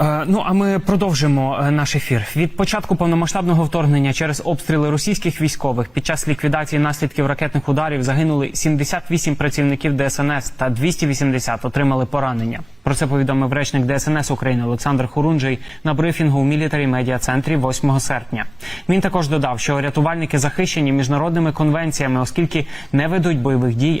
Е, Ну а ми продовжимо е, наш ефір. Від початку повномасштабного вторгнення через обстріли російських військових під час ліквідації наслідків ракетних ударів загинули 78 працівників ДСНС та 280 отримали поранення. Про це повідомив речник ДСНС України Олександр Хорунжий на брифінгу у мілітарі медіа центрі 8 серпня. Він також додав, що рятувальники захищені міжнародними конвенціями, оскільки не ведуть бойових дій,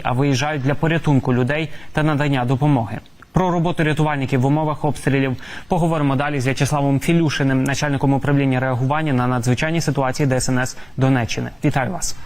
а виїжджають для порятунку людей та надання допомоги. Про роботу рятувальників в умовах обстрілів поговоримо далі з В'ячеславом Філюшиним, начальником управління реагування на надзвичайні ситуації ДСНС Донеччини. Вітаю вас.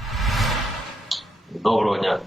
Доброго дня.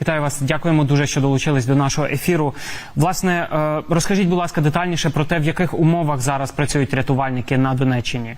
Вітаю вас. Дякуємо дуже, що долучились до нашого ефіру. Власне, е, розкажіть, будь ласка, детальніше про те, в яких умовах зараз працюють рятувальники на Донеччині.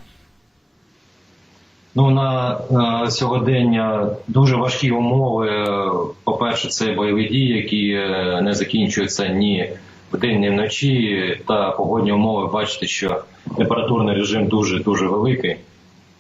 Ну на е, сьогодення дуже важкі умови. Е, По-перше, це бойові дії, які е, не закінчуються ні вдень, ні вночі. Та погодні умови бачите, що температурний режим дуже дуже великий.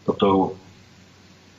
Тобто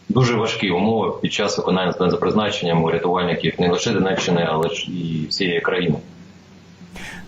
дуже важкі умови під час виконання за призначенням у рятувальників не лише Донеччини, але і всієї країни.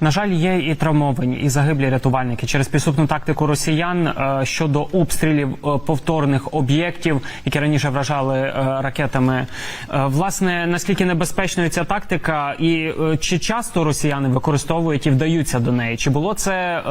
На жаль, є і травмовані, і загиблі рятувальники через підступну тактику росіян е, щодо обстрілів е, повторних об'єктів, які раніше вражали е, ракетами. Власне, наскільки небезпечною ця тактика, і чи часто росіяни використовують і вдаються до неї? Чи було це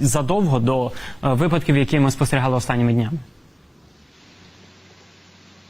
задовго до випадків, які ми спостерігали останніми днями?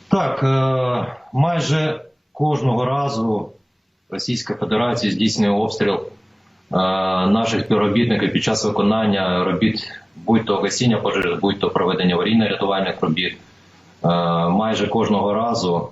Так, майже кожного разу Російська Федерація здійснює обстріл наших співробітників під час виконання робіт, будь то гасіння пожежі, будь то проведення аварійно-рятувальних робіт. Майже кожного разу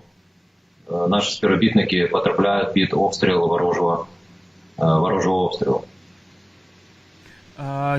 наші співробітники потрапляють під обстріл ворожого, ворожого обстрілу.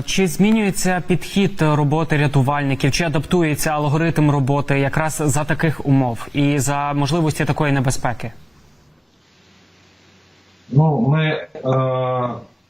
Чи змінюється підхід роботи рятувальників, чи адаптується алгоритм роботи якраз за таких умов і за можливості такої небезпеки? Ну, ми, е,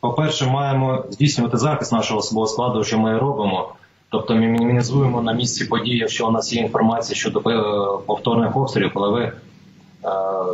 по-перше, маємо здійснювати захист нашого особового складу, що ми робимо. Тобто ми мінімізуємо на місці події, якщо у нас є інформація щодо е, повторних обстрілів, але ви е,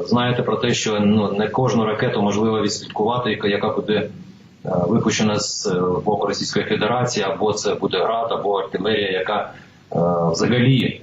знаєте про те, що ну, не кожну ракету можливо відслідкувати, яка, буде е, випущена з боку Російської Федерації, або це буде град, або артилерія, яка взагалі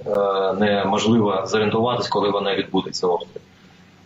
неможливо зорієнтуватись, коли вона відбудеться обстріл.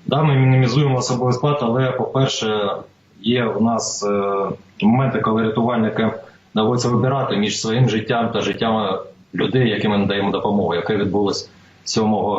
Да, ми мінімізуємо особовий склад, але, по-перше, є у нас е, моменти, коли рятувальникам доводиться вибирати між своїм життям та життям людей, яким ми надаємо допомогу, яке відбулось 7 е,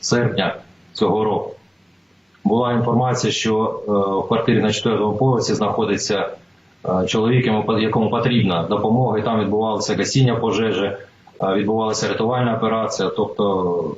серпня цього року. Була інформація, що е, в квартирі на 4-му поверсі знаходиться чоловік, якому потрібна допомога, і там відбувалося гасіння пожежі, відбувалася рятувальна операція. Тобто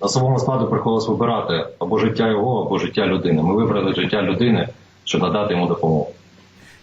особовому складу приходилось вибирати або життя його, або життя людини. Ми вибрали життя людини, щоб надати йому допомогу.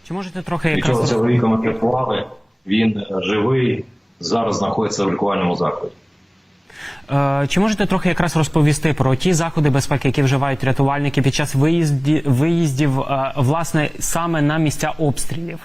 Чи можете трохи цього якраз чоловіка ми врятували, він е, живий, зараз знаходиться в лікувальному закладі. Е, Чи можете трохи якраз розповісти про ті заходи безпеки, які вживають рятувальники під час виїзді, виїздів, е, власне, саме на місця обстрілів?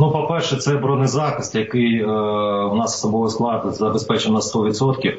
Ну, по-перше, це бронезахист, який е, у нас особовий склад забезпечено на 100%.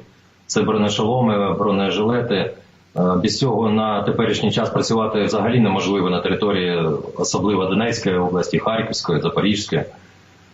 Це бронешоломи, бронежилети. Е, без цього на теперішній час працювати взагалі неможливо на території, особливо Донецької області, Харківської, Запорізької.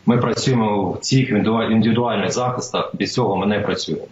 Ми працюємо в цих індивідуальних захистах, без цього ми не працюємо.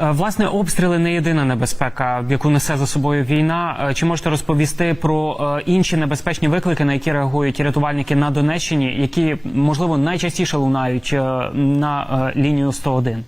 Е, Власне, обстріли не єдина небезпека, яку несе за собою війна. Е, Чи можете розповісти про е, інші небезпечні виклики, на які реагують рятувальники на Донеччині, які можливо найчастіше лунають на лінію 101?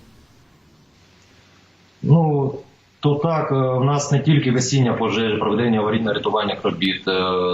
Ну то так, в нас не тільки гасіння пожежі, проведення аварійно-рятувальних робіт.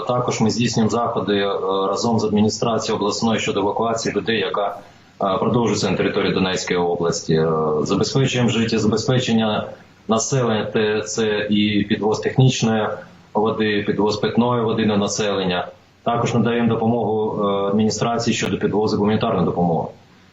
Також ми здійснюємо заходи разом з адміністрацією обласної щодо евакуації людей, яка продовжується на території Донецької області. Е, Забезпечуємо життєзабезпечення населення. Це і підвоз технічної води, підвоз питної води на населення. Також надаємо допомогу е, адміністрації щодо підвозу гуманітарної допомоги.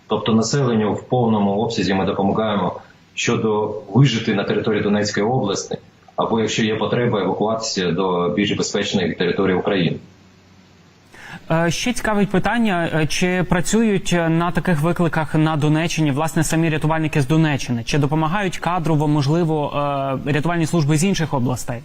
Тобто населенню в повному обсязі ми допомагаємо щодо вижити на території Донецької області, або якщо є потреба, евакуатися до більш безпечних територій України. Е, Ще цікавить питання: е, чи працюють е, на таких викликах на Донеччині власне самі рятувальники з Донеччини? Чи допомагають кадрово, можливо, рятувальні служби з інших областей?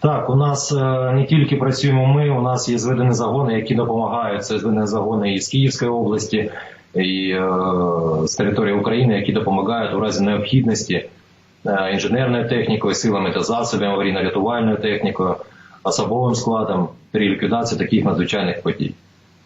Так, у нас не тільки працюємо ми, у нас є зведені загони, які допомагають. Це зведені загони із Київської області і з території України, які допомагають у разі необхідності інженерною технікою, силами та засобами, аварійно-рятувальною технікою, особовим складом при ліквідації таких надзвичайних подій.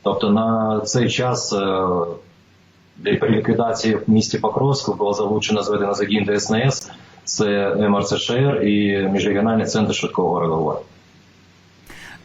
Тобто на цей час е, при ліквідації в місті Покровську було залучено зведено загін ДСНС, це МРЦШР і міжрегіональний центр швидкого реагування.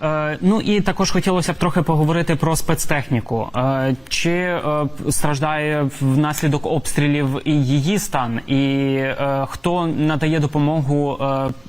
Е, ну і також хотілося б трохи поговорити про спецтехніку. Е, чи е, страждає внаслідок обстрілів і її стан, і хто надає допомогу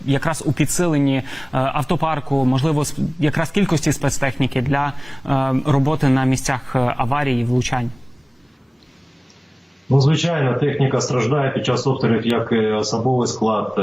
якраз у підсиленні автопарку, можливо, якраз кількості спецтехніки для роботи на місцях аварій і влучань? Ну, звичайно, техніка страждає під час обстрілів, як особовий склад.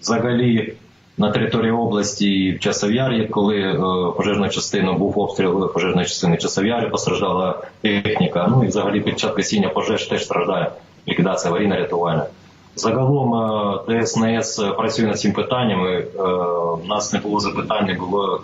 Взагалі на території області в Часов'ярі, коли е, пожежна частина був обстріл пожежної частини Часов'ярі, постраждала техніка. Ну і взагалі під час гасіння пожеж теж страждає ліквідація аварійна рятувальна. Загалом е, ДСНС працює над цим питанням. е, У нас не було запитань, не було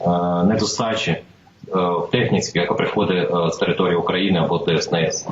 е, недостачі е, в техніці, яка приходить е, з території України або ДСНС.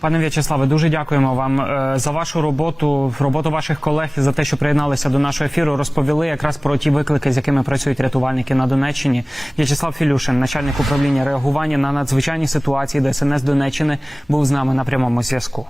Пане В'ячеславе, дуже дякуємо вам е, за вашу роботу, роботу ваших колег і за те, що приєдналися до нашого ефіру. Розповіли якраз про ті виклики, з якими працюють рятувальники на Донеччині. В'ячеслав Філюшин, начальник управління реагування на надзвичайні ситуації ДСНС Донеччини, був з нами на прямому зв'язку.